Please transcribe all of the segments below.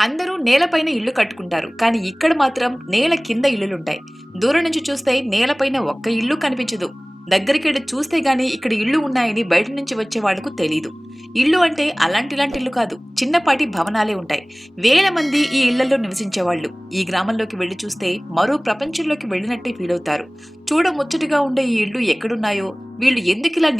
అందరూ నేలపైన ఇల్లు కట్టుకుంటారు. కానీ ఇక్కడ మాత్రం నేల కింద ఇల్లులుంటాయి. దూరం నుంచి చూస్తే నేలపైన ఒక్క ఇల్లు కనిపించదు. దగ్గరికి వెళ్ళి చూస్తే గానీ ఇక్కడ ఇళ్ళు ఉన్నాయని బయట నుంచి వచ్చే వాళ్ళకు తెలీదు. ఇల్లు అంటే అలాంటి ఇలాంటి ఇల్లు కాదు చిన్నపాటి భవనాలే ఉంటాయి. వేల మంది ఈ ఇళ్ళలో నివసించేవాళ్ళు. ఈ గ్రామంలోకి వెళ్ళి చూస్తే మరో ప్రపంచంలోకి వెళ్ళినట్టే ఫీల్ అవుతారు. చూడ ముచ్చటగా ఉండే ఈ ఇల్లు ఎక్కడున్నాయో వీళ్ళు ఎందుకు ఇలా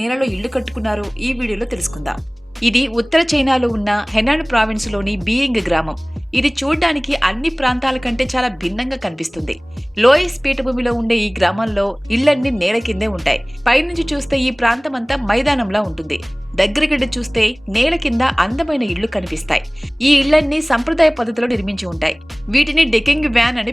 నేలలో ఇల్లు కట్టుకున్నారో ఈ వీడియోలో తెలుసుకుందాం. ఇది ఉత్తర చైనాలో ఉన్న హెనాన్ ప్రావిన్స్లోని బీయింగ్ గ్రామం. ఇది చూడ్డానికి అన్ని ప్రాంతాల కంటే చాలా భిన్నంగా కనిపిస్తుంది. లోయస్ పీఠభూమిలో ఉండే ఈ గ్రామంలో ఇళ్ళన్నీ నేల కిందే ఉంటాయి. పైనుంచి చూస్తే ఈ ప్రాంతం అంతా మైదానంలా ఉంటుంది. దగ్గరికి చూస్తే నేల కింద అందమైన ఇళ్ళు కనిపిస్తాయి. ఈ ఇళ్ళన్నీ సంప్రదాయ పద్ధతిలో నిర్మించి ఉంటాయి. వీటిని డెకింగ్ వ్యాన్ అని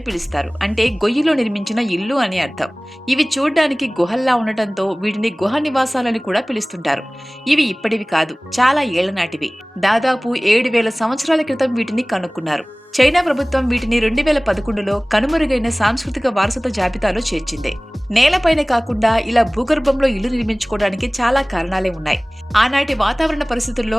పిలుస్తారు. అంటే గొయ్యిలో నిర్మించిన ఇల్లు అని అర్థం. ఇవి చూడ్డానికి గుహల్లా ఉండటంతో వీటిని గుహ నివాసాలని కూడా పిలుస్తుంటారు. ఇవి ఇప్పటివి కాదు చాలా ఏళ్ళనాటివి దాదాపు ఏడు వేల సంవత్సరాల క్రితం వీటిని కనుక్కున్నారు. చైనా ప్రభుత్వం వీటిని రెండు వేల పదకొండులో కనుమరుగైన సాంస్కృతిక వారసత్వ జాబితాలో చేర్చింది. నేలపైన కాకుండా ఇలా భూగర్భంలో ఇల్లు నిర్మించుకోవడానికి చాలా కారణాలే ఉన్నాయి. ఆనాటి వాతావరణ పరిస్థితుల్లో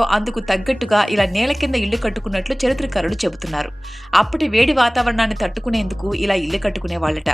అందుకు తగ్గట్టుగా ఇలా నేల కింద ఇల్లు కట్టుకున్నట్లు చరిత్రకారులు చెబుతున్నారు. అప్పటి వేడి వాతావరణాన్ని తట్టుకునేందుకు ఇలా ఇల్లు కట్టుకునే వాళ్ళట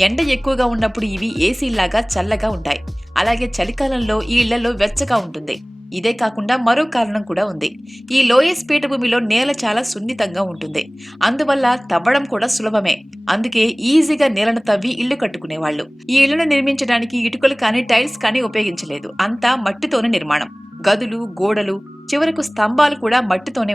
ఎండ ఎక్కువగా ఉన్నప్పుడు ఇవి ఏసీలాగా చల్లగా ఉంటాయి. అలాగే చలికాలంలో ఈ ఇళ్ళలో వెచ్చగా ఉంటుంది. ఇదే కాకుండా మరో కారణం కూడా ఉంది. ఈ లోయస్ పీఠభూమిలో నేల చాలా సున్నితంగా ఉంటుంది. అందువల్ల తవ్వడం కూడా సులభమే. అందుకే ఈజీగా నేలను తవ్వి ఇల్లు కట్టుకునేవాళ్ళు. ఈ ఇళ్ళను నిర్మించడానికి ఇటుకలు కానీ టైల్స్ కానీ ఉపయోగించలేదు. అంతా మట్టితోనే నిర్మాణం. గదులు గోడలు చివరకు స్తంభాలు కూడా మట్టితోనే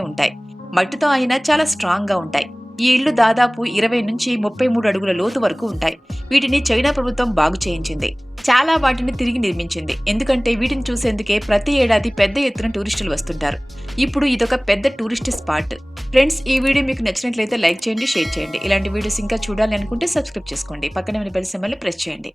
ఉంటాయి. మట్టితో అయినా చాలా స్ట్రాంగ్గా ఉంటాయి. ఈ ఇళ్ళు దాదాపు ఇరవై నుంచి ముప్పై మూడు అడుగుల లోతు వరకు ఉంటాయి. వీటిని చైనా ప్రభుత్వం బాగు చేయించింది. చాలా వాటిని తిరిగి నిర్మించింది. ఎందుకంటే వీటిని చూసేందుకే ప్రతి ఏడాది పెద్ద ఎత్తున టూరిస్టులు వస్తుంటారు. ఇప్పుడు ఇదొక పెద్ద టూరిస్ట్ స్పాట్. ఫ్రెండ్స్ ఈ వీడియో మీకు నచ్చినట్లయితే లైక్ చేయండి షేర్ చేయండి. ఇలాంటి వీడియోస్ ఇంకా చూడాలి అనుకుంటే సబ్స్క్రైబ్ చేసుకోండి. పక్కనే ఉన్న బెల్ సింబల్ ప్రెస్ చేయండి.